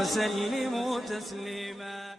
وسلموا تسليما.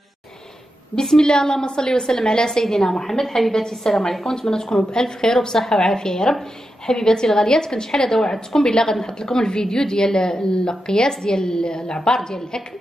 بسم الله اللهم صل وسلم على سيدنا محمد. حبيباتي السلام عليكم. نتمنى تكونوا بألف خير وبصحة وعافية يا رب. حبيباتي الغاليات كنت شحال هذا وعدتكم بالله غادي نحط لكم الفيديو ديال القياس ديال العبار ديال الأكل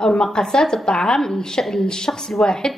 أو المقاسات الطعام للشخص الواحد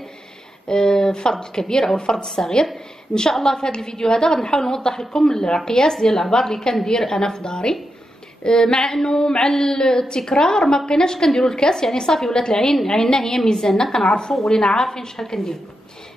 آه، الفرد الكبير أو الفرد الصغير. إن شاء الله في هذا الفيديو هذا غادي نحاول نوضح لكم القياس ديال العبار اللي كندير أنا في داري. آه، مع إنه مع التكرار ما بقيناش كنديروا الكاس. يعني صافي ولات العين عيننا هي ميزاننا كنعرفوا ولينا عارفين شحال كنديروا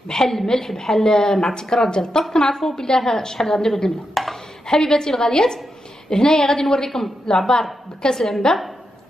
بحال الملح بحال مع التكرار ديال الطبخ كنعرفوا بالله شحال غنديروا د الملح. حبيباتي الغاليات هنايا غادي نوريكم العبار بكاس العنبة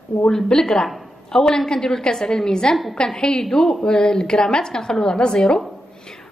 وبالغرام اولا كنديروا الكاس على الميزان وكنحيدوا آه، الغرامات كنخلوه على زيرو.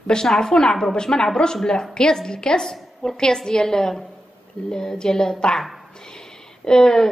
باش نعرفوا نعبروا باش ما نعبروش بالقياس ديال الكاس والقياس ديال ديال الطعام.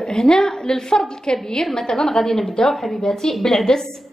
هنا للفرد الكبير مثلا غادي نبداو حبيباتي بالعدس.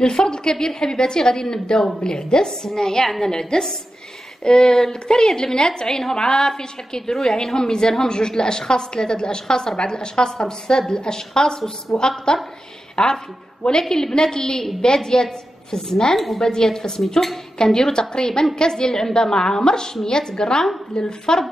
للفرد الكبير حبيباتي غادي نبداو بالعدس هنايا عندنا العدس. أه الكثريه ديال البنات عينهم عارفين شحال كيديروا عينهم ميزانهم جوج الأشخاص ثلاثة الأشخاص أربعة الأشخاص خمسة الأشخاص وأكثر. عارفين. ولكن البنات اللي باديات في الزمان وباديات في سميتو كنديروا تقريبا كاس ديال العنبة مع مرش 100 غرام للفرد.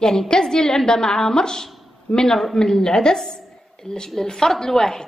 يعني كاس ديال العنبة مع مرش من من العدس للفرد الواحد.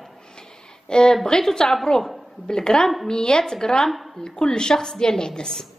أه بغيتو تعبروه بالغرام 100 غرام لكل شخص ديال العدس.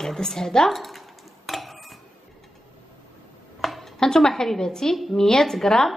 العدس هذا. هانتوما حبيباتي 100 غرام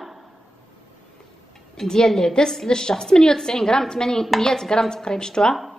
ديال العدس للشخص. 98 غرام 80 100 غرام تقريبا شفتوها؟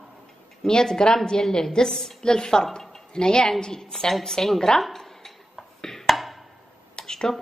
100 غرام ديال العدس للفرد. هنايا عندي 99 غرام شفتوا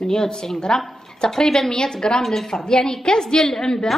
98 غرام تقريبا 100 غرام للفرد. يعني كاس ديال العنبة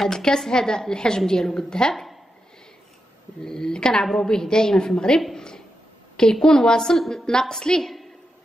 هذا الكاس هذا الحجم ديالو قد هاك اللي كنعبروا به دائما في المغرب كيكون واصل ناقص ليه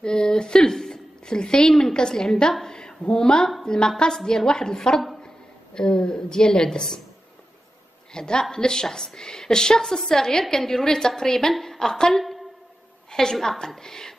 آه ثلث ثلثين من كاس العنبة هما المقاس ديال واحد الفرد آه ديال العدس. هذا للشخص. الشخص الصغير كنديروا ليه تقريبا أقل حجم أقل.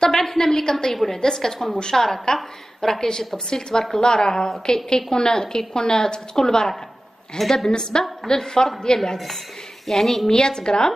طبعا حنا ملي كنطيبوا العدس كتكون مشاركة راه كيجي التبصيل تبارك الله راه كيكون كيكون تكون البركة. هذا بالنسبة للفرد ديال العدس. يعني 100 غرام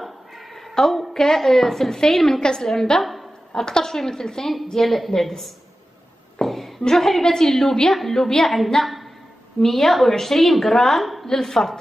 أو ثلثين من كاس العنبة أكثر شوية من ثلثين ديال العدس. نجو حبيباتي اللوبيا اللوبيا عندنا 120 غرام للفرد.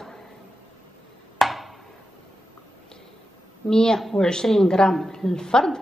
120 غرام للفرد.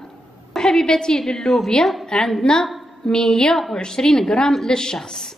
حبيباتي للوبيا عندنا 120 غرام للشخص.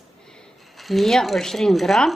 120 غرام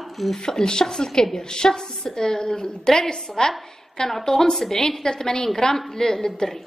للشخص الكبير. الشخص الدراري الصغار كنعطوهم 70 حتى 80 غرام للدري.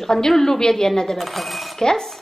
غنديروا اللوبيا ديالنا دابا بهذا الكاس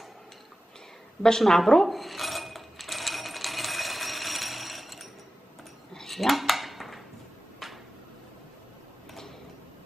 باش نعبروا هي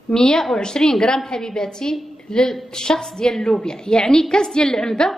120 غرام حبيباتي للشخص ديال اللوبيا. يعني كاس ديال العنبة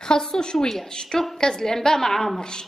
خاصو شوية. شفتوا كاس العنبة مع مرش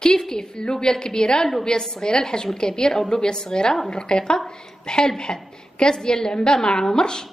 كيف كيف؟ اللوبيا الكبيرة اللوبيا الصغيرة الحجم الكبير أو اللوبيا الصغيرة الرقيقة بحال بحال. كاس ديال العنبة مع مرش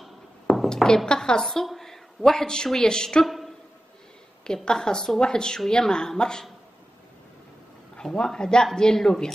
كيبقى خاصو واحد شوية. شفتوا كيبقى خاصو واحد شوية مع مرش هو هذا ديال اللوبيا.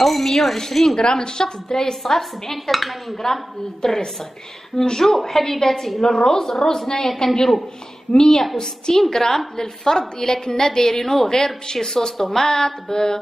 أو 120 غرام للشخص الدراري الصغار 70 حتى 80 غرام للدري الصغير. نجو حبيباتي للروز. الروز هنايا كنديرو 160 غرام للفرد إلا كنا دايرينو غير بشي صوص طوماط ب...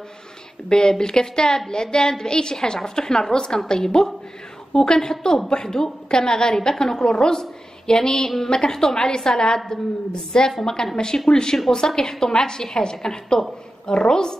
ب... بالكفتة بلادان بأي شي حاجة. عرفتوا حنا الروز كنطيبوه وكنحطوه بوحدو كمغاربه كناكلوا الروز يعني ما كنحطوه مع لي سالاد بزاف وما كان ماشي كلشي الأسر كيحطوا معاه شي حاجة. كنحطوا الروز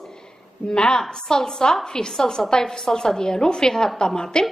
مع صلصة فيه صلصة طايب في الصلصه ديالو فيها الطماطم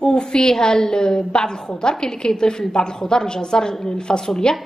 وفيها بعض الخضر كاين اللي كيضيف بعض الخضر الجزر الفاصوليا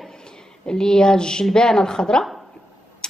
اللي هي الجلبانة الخضراء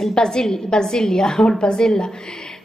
البازيل البازيليا والبازيلا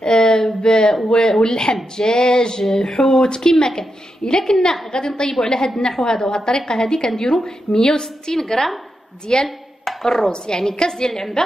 آه واللحم دجاج حوت كما كان. إلا كنا غادي نطيبوا على هذا النحو هذا وهذه الطريقة هذه كنديروا 160 غرام ديال الروز يعني كاس ديال العنبة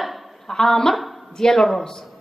عامر ديال الروز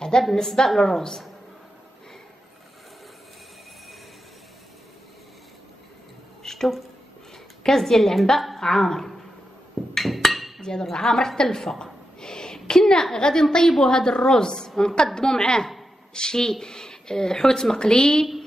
هذا بالنسبة للروز. شفتوا كاس ديال العنبة عامر. ديال العامر حتى للفوق. كنا غادي نطيبوا هذا الرز ونقدموا معاه شي آه، حوت مقلي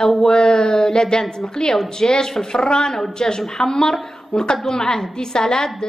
أو آه، لا دانت مقلي أو دجاج في الفران أو دجاج محمر ونقدموا معاه دي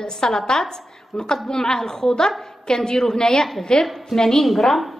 سلطات ونقدموا معاه الخضر. كنديروا هنايا غير 80 غرام.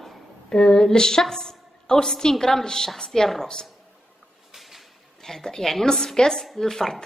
للشخص أو 60 غرام للشخص ديال الرز. هذا يعني نصف كاس للفرد.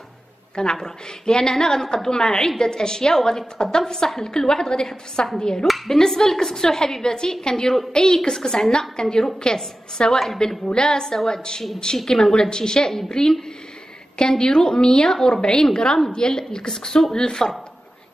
كنعبروها. لأن هنا غادي نقدموا مع عدة أشياء وغادي تقدم في الصحن كل واحد غادي يحط في الصحن ديالو. بالنسبة للكسكسو حبيباتي كنديروا أي كسكس عندنا كنديروا كاس. سواء البلبولة سواء دشي كيما نقولها الدشيشه البرين. كنديروا 140 غرام ديال الكسكسو للفرد.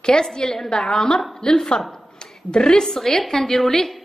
كاس ديال العنبة عامر للفرد. دري الصغير كنديروا ليه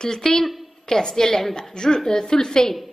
30 كاس ديال العنبة. جوج آه، ثلثين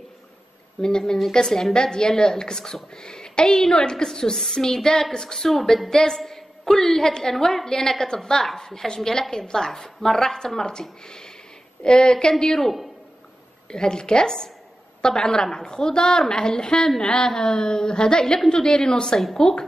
من من كاس العنبة ديال الكسكسو. أي نوع الكسكسو؟ السميدة كسكسو بداس كل هاد الأنواع لانها كتضاعف. الحجم ديالها كيتضاعف مرة حتى مرتين. آه كنديرو هاد الكاس. طبعا راه مع الخضر مع اللحم مع هذا. إلا كنتو دايرينو صيكوك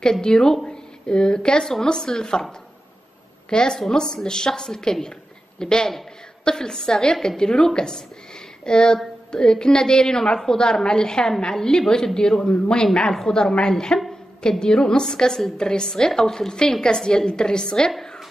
كديروا آه كاس ونص للفرد. كاس ونص للشخص الكبير البالغ. الطفل الصغير كديروا له كاس. آه كنا دايرينه مع الخضار مع اللحم مع اللي بغيتو ديروا المهم مع الخضار ومع اللحم كديروا نص كاس للدري الصغير أو ثلثين كاس ديال الدري الصغير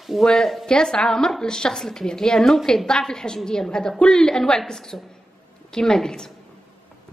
وكاس عامر للشخص الكبير لأنه كيضاعف الحجم ديالو. هذا كل أنواع الكسكسو كما قلت.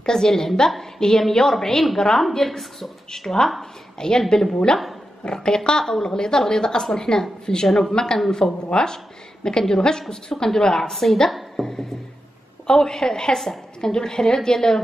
كاس ديال العنبة اللي هي 140 غرام ديال الكسكسو. شفتوها؟ هي البلبولة. الرقيقة أو الغليظة. الغليظة أصلا حنا في الجنوب ما كنفوروهاش ما كنديروهاش كسكسو كنديروها عصيدة أو حسب كنديروا الحريرة ديال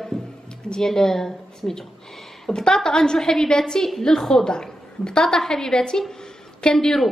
ديال سميتو. بطاطا غنجو حبيباتي للخضر بطاطا حبيباتي كنديروا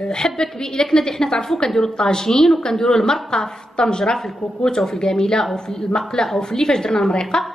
آه، حبة كبيرة. إلا كنا حنا تعرفوا كنديروا الطاجين وكنديروا المرقة في الطنجرة في الكوكوت أو في الكاميله أو في المقلة أو في اللي فاش درنا المريقة.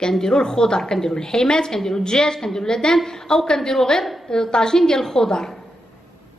كنديروا الخضر كنديروا اللحيمات كنديروا الدجاج كنديروا لدان أو كنديروا غير آه، طاجين ديال الخضر.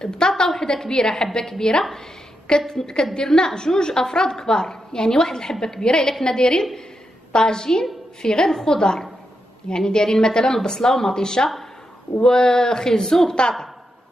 بطاطا وحدة كبيرة حبة كبيرة. كديرنا جوج أفراد كبار. يعني واحد الحبة كبيرة إلا كنا دايرين طاجين في غير خضر يعني دايرين مثلا البصله ومطيشة وخيزو وبطاطا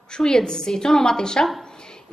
شوية الزيتون ومطيشة.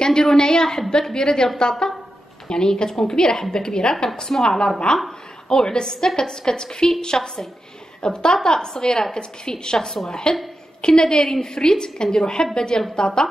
كنديروا هنايا حبة كبيرة ديال البطاطا يعني كتكون كبيرة حبة كبيرة كنقسموها على أربعة. أو على ستة كتكفي شخصين. بطاطا صغيرة كتكفي شخص واحد. كنا دايرين فريت كنديروا حبة ديال البطاطا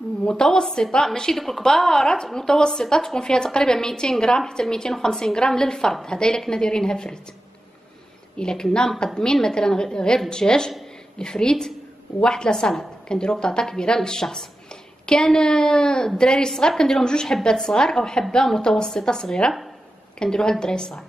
متوسطة ماشي دوك الكبارات متوسطة تكون فيها تقريبا 200 غرام حتى 250 غرام للفرد. هذا إلا كنا دايرينها فريت. إلا كنا مقدمين مثلا غير الدجاج الفريت وواحد لا سلطه كنديروا بطاطا كبيرة للشخص. كان الدراري الصغار كنديرهم جوج حبات صغار أو حبة متوسطة صغيرة. كنديروها للدراري الصغار.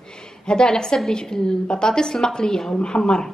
هذا على حساب البطاطس المقلية أو المحمرة.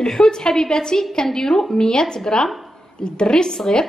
الحوت حبيباتي كنديروا 100 غرام للدري الصغير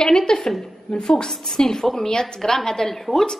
يعني طفل من فوق ست سنين لفوق 100 غرام هذا الحوت.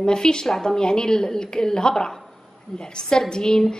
ما فيش العظم يعني الهبرة السردين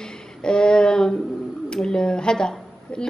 هذا.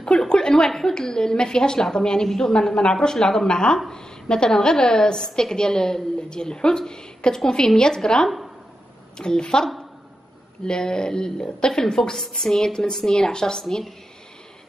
كل كل أنواع الحوت ما فيهاش العظم يعني بدون ما نعبروش العظم معها مثلا غير ستيك ديال ديال الحوت كتكون فيه 100 غرام الفرد الطفل من فوق 6 سنين 8 سنين 10 سنين.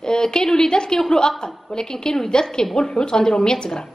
آه، كاين وليدات كياكلوا أقل ولكن كاين وليدات كيبغوا الحوت غنديروا 100 غرام.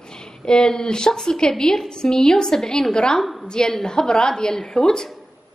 آه، الشخص الكبير 170 غرام ديال الهبرة ديال الحوت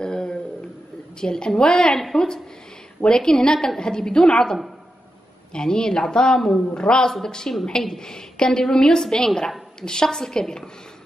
آه، ديال أنواع الحوت ولكن هنا هذه بدون عظم. يعني العظام والراس وداك الشيء محيدي كنديروا 170 غرام للشخص الكبير.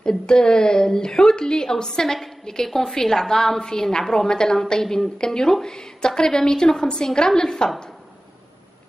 الحوت اللي أو السمك اللي كيكون فيه العظام فيه نعبروه مثلا طيبين كنديروا تقريبا 250 غرام للفرد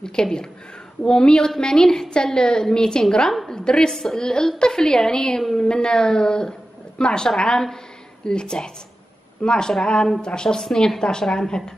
الكبير و180 حتى ل 200 غرام. الدري الطفل يعني من 12 عام لتحت 12 عام 10 سنين 11 عام هكا.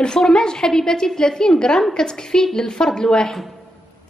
الفرماج حبيباتي 30 غرام كتكفي للفرد الواحد.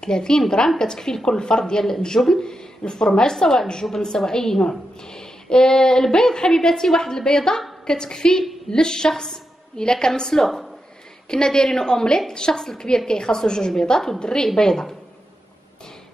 30 غرام كتكفي لكل فرد ديال الجبن. الفرماج سواء الجبن سواء أي نوع. آه البيض حبيباتي واحد البيضة كتكفي للشخص إلا كان مسلوق. كنا دايرينو أومليت الشخص الكبير كيخاصو جوج بيضات والدري بيضة.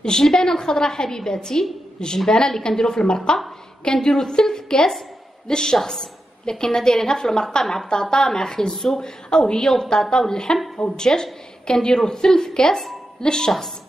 الجلبانة الخضراء حبيباتي الجلبانة اللي كنديرو في المرقة كنديرو ثلث كاس للشخص. لكن دايرينها في المرقة مع بطاطا مع خيزو أو هي وبطاطا واللحم أو الدجاج كنديرو ثلث كاس للشخص.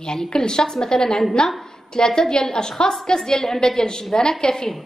يعني كل شخص مثلا عندنا ثلاثة ديال الأشخاص كاس ديال العنبة ديال الجلبانة كافيهم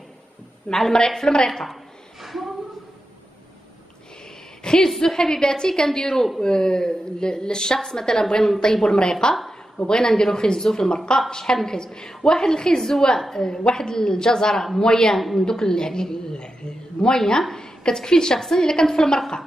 مع المريق في المريقة. خيزو حبيباتي كنديروا آه، للشخص مثلا بغينا نطيبوا المريقة وبغينا نديرو خيزو في المرقة. شحال من خيزو واحد الخيزو آه، واحد الجزرة مويان من دوك المويان كتكفي لشخص إلا كانت في المرقة.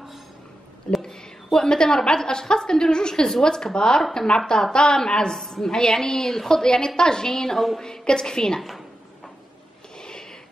مثلا أربعة الأشخاص كنديروا جوج خزوات كبار مع بطاطا مع مع يعني الخض يعني الطاجين أو كتكفينا.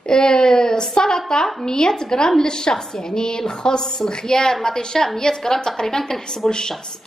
آه، السلطة 100 غرام للشخص يعني الخس الخيار مطيشة 100 غرام تقريبا كنحسبوا للشخص.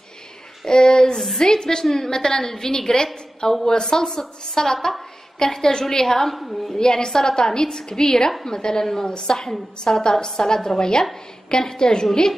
آه، الزيت باش مثلا ال vinaigrette أو صلصة السلطة كنحتاجوا ليها يعني سلطة نيت كبيرة مثلا صحن سلطة سلطة royale كنحتاجوا ليه.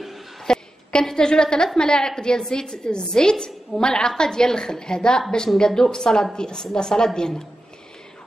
كنحتاجوا ثلاث ملاعق ديال زيت الزيت وملعقة ديال الخل. هذا باش نقادو السلطه دي السلطه ديالنا.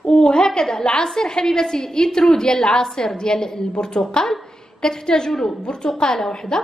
وهكذا العصير حبيباتي يترو ديال العصير ديال البرتقال. كتحتاجوا له برتقالة واحدة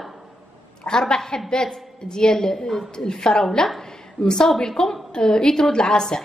أربع حبات ديال الفراولة. مصاوبين لكم يترو العصير.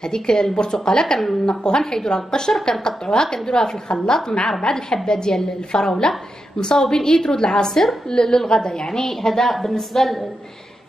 هذيك البرتقالة كنقوها نحيدوا لها القشر كنقطعوها كنديروها في الخلاط مع اربعه الحبات ديال الفراولة مصاوبين يترو العصير للغدا يعني هذا بالنسبة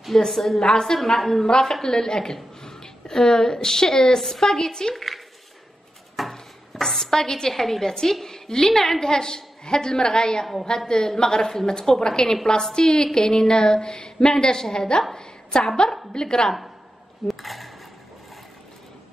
للعصير المرافق للأكل. السباغيتي السباغيتي حبيباتي اللي ما عندهاش هاد المرغاية أو هاد المغرف المثقوب راه كاينين بلاستيك كاينين ما عندهاش هذا تعبر بالغرام.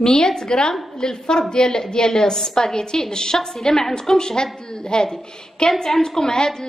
100 غرام للفرد ديال ديال السباغيتي للشخص إلا ما عندكمش هاد هادي. كانت عندكم هاد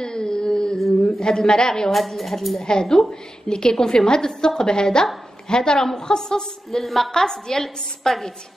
هاد المراغي وهاد هاد هادو اللي كيكون فيهم هاد الثقب هذا هذا راه مخصص للمقاس ديال السباغيتي.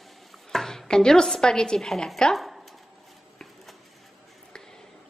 كنديروا السباغيتي بحال هكا.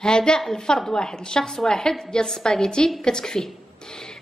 هذا الفرد واحد لشخص واحد ديال السباغيتي كتكفيه.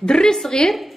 دري صغير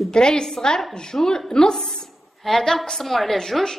الدراري الصغار جو نص هذا نقسموه على جوج.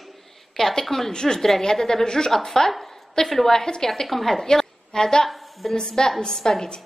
كيعطيكم الجوج دراري. هذا دابا جوج أطفال طفل واحد كيعطيكم هذا. يلا. هذا بالنسبة للسباغيتي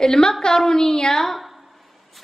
المكرونية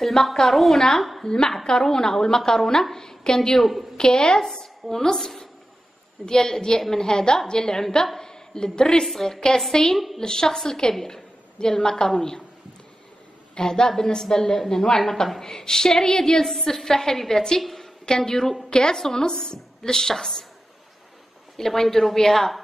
المكرونة المعكرونة أو المكرونة كنديروا كاس ونصف ديال ديال من هذا ديال العنبة للدري الصغير. كاسين للشخص الكبير ديال المكرونية. هذا بالنسبة لأنواع المكرونة. الشعرية ديال السفه حبيباتي كنديروا كاس ونص للشخص. إلا بغينا نديروا بها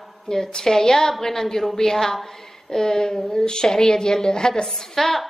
تفاية بغينا نديروا بها الشعريه ديال هذا السفاء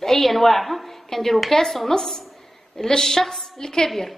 بأي انواعها كنديروا كاس ونص للشخص الكبير.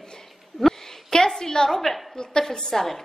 كاس إلا ربع للطفل الصغير.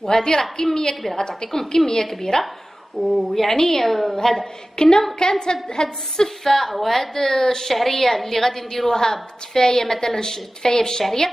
وهذه راه كمية كبيرة غتعطيكم كمية كبيرة. ويعني آه، هذا. كنا كانت هاد السفه أو هاد الشعرية اللي غادي نديروها بتفايه مثلا تفاية بالشعريه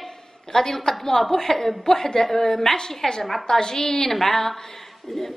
غادي نقدموها بوحد آه، مع شي حاجة مع الطاجين مع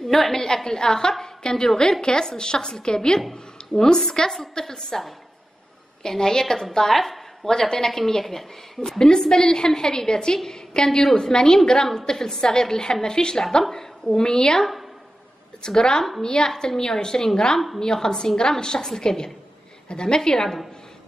نوع من الأكل الآخر. كنديروا غير كاس للشخص الكبير ونص كاس للطفل الصغير. لأن يعني هي كتضاعف وغادي تعطينا كمية كبيرة. بالنسبة للحم حبيباتي كنديروا 80 غرام للطفل الصغير اللحم ما فيش العظم و100 غرام 100 حتى ل 120 غرام 150 غرام للشخص الكبير. هذا ما فيه العظم.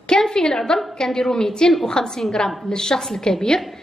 كان فيه العظم كنديروا 250 غرام للشخص الكبير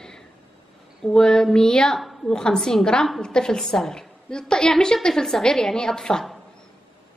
و 150 غرام للطفل الصغير. يعني ماشي الطفل الصغير يعني أطفال.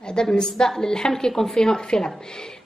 هذا بالنسبة للحم اللي كيكون فيه فيه العظم.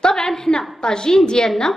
طبعا حنا الطاجين ديالنا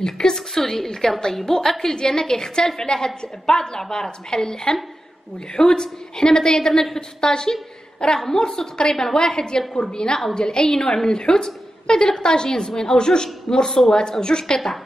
الكسكسو اللي كنطيبو أكل ديالنا كيختلف على هاد بعض العبارات بحال اللحم والحوت. حنا مثلا درنا الحوت في الطاجين راه مورسو تقريبا واحد ديال الكربينه أو ديال أي نوع من الحوت لك طاجين زوين أو جوج مرصوات أو جوج قطع.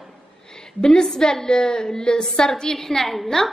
بالنسبة للسردين حنا عندنا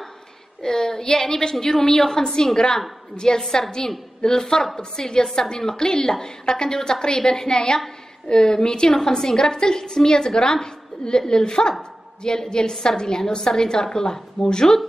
آه، يعني باش نديرو 150 غرام ديال السردين للفرد تبصيل ديال السردين مقلي لا. راه كنديرو تقريبا حنايا 250 آه، غرام حتى 300 غرام للفرد ديال ديال السردين يعني السردين تبارك الله موجود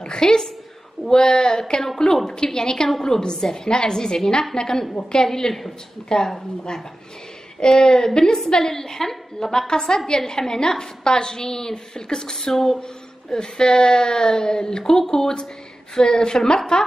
رخيص. وكنوكلوه يعني كنوكلوه بزاف. حنا عزيز علينا حنا كنوكالين للحوت كمغاربه آه، بالنسبة للحم المقاصات ديال اللحم هنا في الطاجين في الكسكسو في الكوكوت في, في المرقة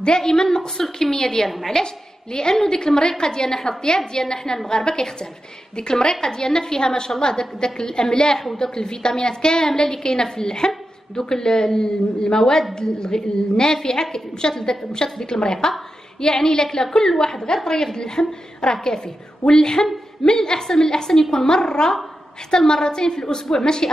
دائما نقصوا الكمية ديالهم. علاش؟ لأنه ديك المريقة ديالنا حنا الطياب ديالنا حنا المغاربة كيختلف. ديك المريقة ديالنا فيها ما شاء الله داك داك الأملاح وداك الفيتامينات كاملة اللي كاينة في اللحم. دوك المواد النافعة مشات مشات في ديك المريقة. يعني كلا كل واحد غير طريف ديال اللحم راه كافيه واللحم من الاحسن من الأحسن يكون مرة حتى المرتين في الأسبوع ماشي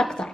أكثر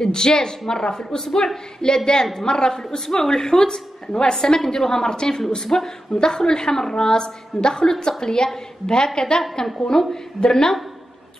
الدجاج مرة في الأسبوع la dinde مرة في الأسبوع والحوت أنواع السمك نديروها مرتين في الأسبوع. وندخلوا لحم الراس ندخلوا التقلية بهكذا كنكونوا درنا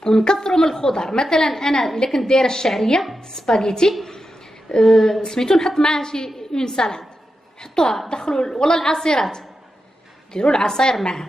ونكثروا من الخضر. مثلا أنا إلا كنت دايرة الشعرية سباغيتي سميتو نحط معاها شي une salade. حطوها دخلوا ولا العصيرات. ديروا العصاير معها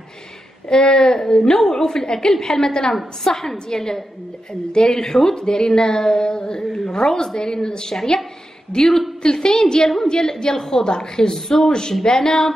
أه نوعوا في الأكل بحال مثلا الصحن ديال دايرين الحوت دايرين الروز دايرين الشعرية. ديروا الثلثين ديالهم ديال ديال الخضر خيزو الجلبانه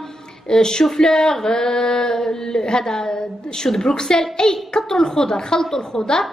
الشوفلور أه هذا choux de Bruxelles أي كثروا الخضر خلطوا الخضر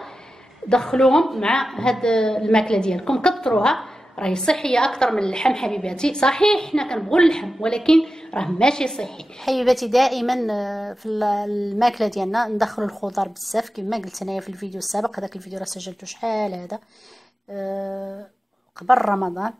دخلوهم مع هاد الماكلة ديالكم. كثروها. راهي صحية أكثر من اللحم حبيباتي. صحيح حنا كنبغوا اللحم ولكن راه ماشي صحي. حبيباتي دائما آه، في الماكلة ديالنا ندخلوا الخضر بزاف كما قلت أنايا في الفيديو السابق. هذاك الفيديو راه سجلته شحال هذا؟ أه قبل رمضان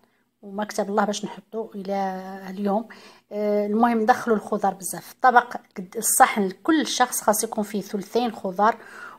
وما كتب الله باش نحطو إلى اليوم. أه المهم ندخلوا الخضر بزاف. الطبق الصحن لكل شخص خاص يكون فيه ثلثين خضر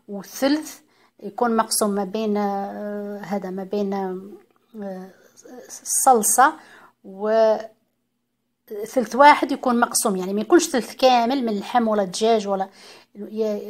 وثلث يكون مقسوم ما بين هذا ما بين آه، الصلصه و ثلث واحد يكون مقسوم. يعني ما يكونش ثلث كامل من اللحم ولا الدجاج ولا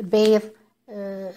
بيض آه،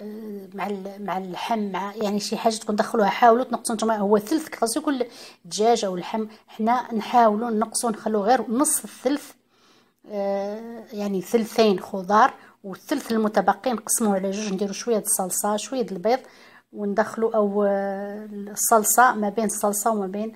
مع مع اللحم مع يعني شي حاجة تكون دخلوها حاولوا تنقصوا نتوما. هو ثلث خاصو يكون الدجاج أو اللحم حنا نحاولوا نقصوا نخلو غير نص الثلث آه، يعني ثلثين خضار والثلث المتبقي نقسموه على جوج نديرو شوية الصلصة شوية البيض وندخلوا أو آه، الصلصة ما بين الصلصة وما بين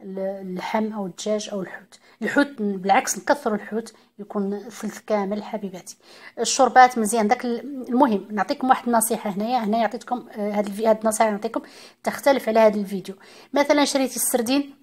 اللحم أو الدجاج أو الحوت. الحوت بالعكس نكثروا الحوت يكون ثلث كامل حبيباتي. الشربات مزيان. داك المهم نعطيكم واحد النصيحة هنايا. هنا يعطيكم هاد هاد النصيحة نعطيكم تختلف على هذا الفيديو. مثلا شريتي السردين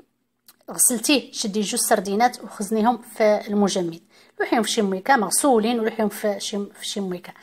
غسلتيه شدي جوج سردينات وخزنيهم في المجمد. لوحيهم في شي مويكا مغسولين ولوحيهم في شي في شي مويكا. آه،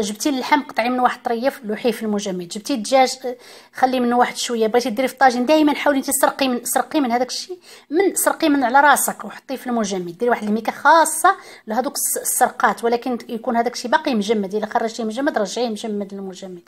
جبتي اللحم قطعي منه واحد طريف لوحيه في المجمد. جبتي الدجاج آه، خلي منه واحد شوية. بغيتي ديري في الطاجين دائما حاولي تسرقي من سرقي من هذاك الشيء من سرقي من على راسك وحطيه في المجمد. ديري واحد الميكه خاصة لهذوك السرقات ولكن يكون هذاك الشيء باقي مجمد. إلا خرجتيه مجمد رجعيه مجمد للمجمد.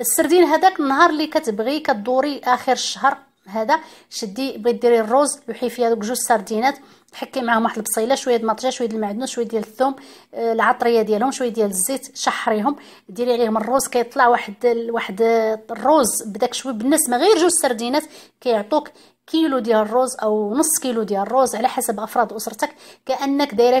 السردين هذاك النهار اللي كتبغي كدوري آخر الشهر هذا شدي بغيت ديري الروز لوحي فيها دوك جوج سردينات. تحكي معاهم واحد البصيلة شوية د المطجه شوية د المعدنوس شوية ديال الثوم آه، العطرية ديالهم شوية ديال الزيت شحريهم. ديري عليهم الروز كيطلع واحد واحد الروز بداك شوية بالنسبة غير جوج سردينات كيعطوك كيلو ديال الروز أو نص كيلو ديال الروز على حسب أفراد أسرتك. كأنك دايرة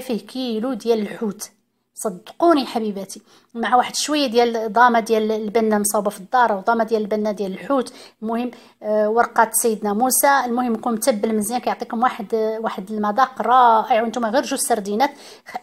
فيه كيلو ديال الحوت. صدقوني حبيباتي مع واحد شوية ديال ضامه ديال البنة مصوبة في الدار وضامه ديال البنة ديال الحوت. المهم آه ورقات سيدنا موسى. المهم يكون متبل مزيان كيعطيكم واحد واحد المذاق رائع. وإنتم غير جوج سردينات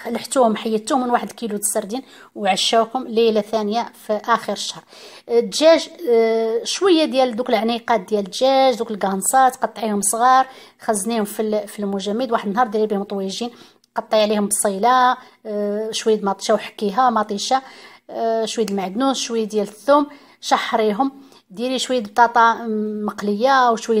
لحتوهم حيدتوهم من واحد الكيلو السردين وعشاوكم ليلة ثانية في آخر الشهر. الدجاج آه شوية ديال دوك العنيقات ديال الدجاج دوك القانصات قطعيهم صغار خزنيهم في في المجمد. واحد النهار ديري بهم طويجين. قطعي عليهم بصيلة آه، شوية مطيشه وحكيها مطيشة آه، شوية المعدنوس شوية ديال الثوم شحريهم. ديري شوية بطاطا مقلية وشويه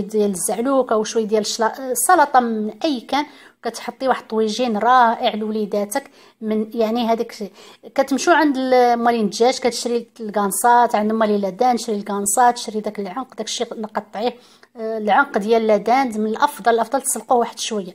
ديال الزعلوك أو شوية ديال السلطه من أي كان. كتحطي واحد الطويجين رائع لوليداتك من يعني هذاك كتمشوا عند مالين الدجاج كتشري الكانصات عند مالين لادان شري الكانصات شري داك العنق داكشي نقطعيه آه، العنق ديال لادان من الأفضل الأفضل تسلقوه واحد شوية. آه،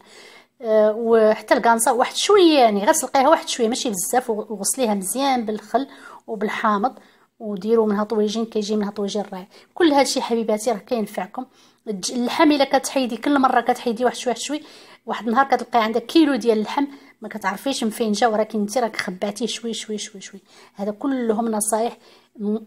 وحتى الكانصا واحد شوية يعني غير سلقيها واحد شوية ماشي بزاف وغسليها مزيان بالخل وبالحامض وديروا منها طويجين كيجي منها طويجين رائع. كل هذا الشيء حبيباتي راه كينفعكم. اللحم إلا كتحيدي كل مرة كتحيدي واحد شوية شوي واحد النهار كتلقاي عندك كيلو ديال اللحم ما كتعرفيش من فين جا ولكن انت راك خباتيه شوي شوي شوي شوي. هذا كلهم نصايح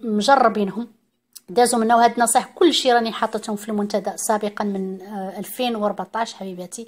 مجربينهم. دازوا منا وهاد النصائح كلشي راني حاطتهم في المنتدى سابقا من 2014 آه، حبيباتي. آه،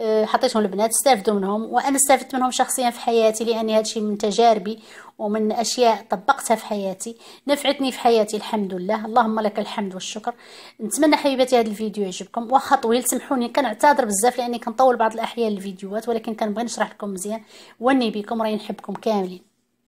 حطيتهم البنات استافدوا منهم وأنا استفدت منهم شخصيا في حياتي لأن هذا الشيء من تجاربي ومن أشياء طبقتها في حياتي نفعتني في حياتي الحمد لله. اللهم لك الحمد والشكر. نتمنى حبيباتي هذا الفيديو يعجبكم. واخا طويل سمحوني كنعتذر بزاف لأني كنطول بعض الأحيان الفيديوهات ولكن كنبغي نشرح لكم مزيان واني بكم راني نحبكم كاملين.